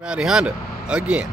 Howdy Honda again.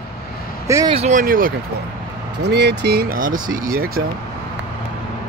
Here's the one you're looking for 2018 Odyssey EXL.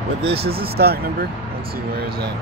But this is the stock number. Let's see, where is that?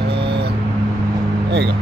Uh, there you go.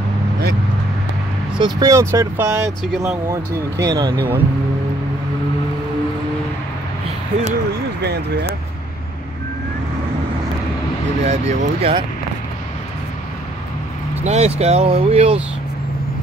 Right? So it's pre owned certified, so you get long warranty and you can on a new one. These are the used vans we have. Give you an idea what we got. It's nice, got alloy wheels.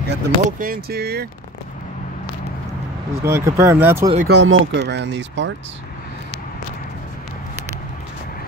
Got the Mocha interior. Just going to confirm that's what we call Mocha around these parts.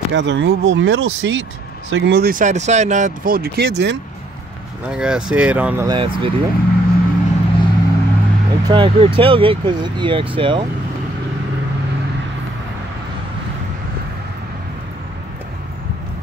Got the removable middle seat so you can move these side to side, not have to fold your kids in. Like I said on the last video. And trying to crew tailgate because it's EXL.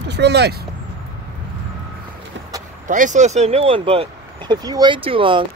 Just real nice. Priceless than a new one, but if you wait too long,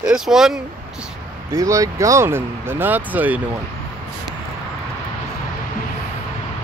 this one just be like gone and then not to sell you a new one.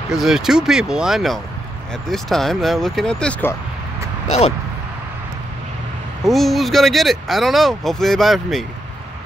Because there's two people I know at this time that are looking at this car. That one. Who's gonna get it? I don't know. Hopefully they buy it from me.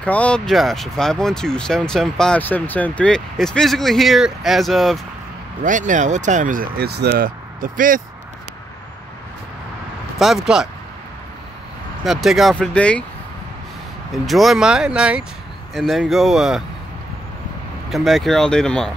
Call Josh at 512-775-7738. It's physically here as of right now. What time is it? It's the the 5th. 5 o'clock. Now take off for the day. Enjoy my night. And then go uh, come back here all day tomorrow.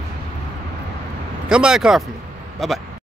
Come buy a car for me. Bye-bye.